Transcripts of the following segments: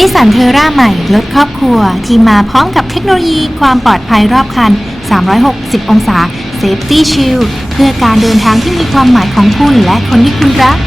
นิสสันเทอร่าใหม่รถครอบครัว ที่มาพร้อมกับเทคโนโลยีความปลอดภัยรอบคัน 360 องศา Safety Shield เพื่อการเดินทางที่มีความหมายของคุณและคนที่คุณรัก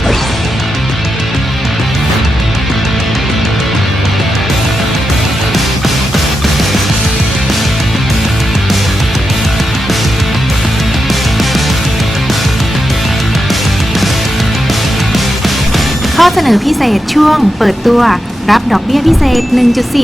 ข้อเสนอพิเศษช่วงเปิดตัว รับดอกเบี้ยพิเศษ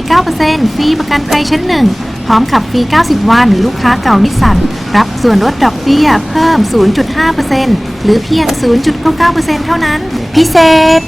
1.49%ฟรีประกันภัยชั้นหนึ่งพร้อมขับฟรี 90 วัน ลูกค้าเก่านิสสัน รับส่วนลดดอกเบี้ยเพิ่ม 0.5%หรือเพียง 0.99%เท่านั้น พิเศษ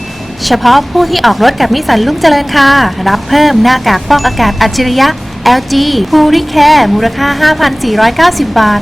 เฉพาะผู้ที่ออกรถกับนิสสันลุ่งเจริญค่ะ รับเพิ่มหน้ากากฟอกอากาศอัจฉริยะ LG p u r i c a r e มูลค่า 5,490 บาท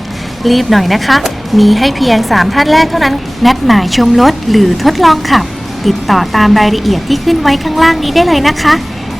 รีบหน่อยนะคะ มีให้เพียง 3 ท่านแรกเท่านั้น นัดหมายชมรถหรือทดลองขับ ติดต่อตามรายละเอียดที่ขึ้นไว้ข้างล่างนี้ได้เลยนะคะ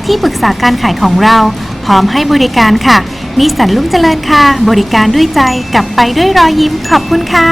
ที่ปรึกษาการขายของเราพร้อมให้บริการค่ะนิสสันลุ่งเจริญค่ะ บริการด้วยใจกลับไปด้วยรอยยิ้มขอบคุณค่ะ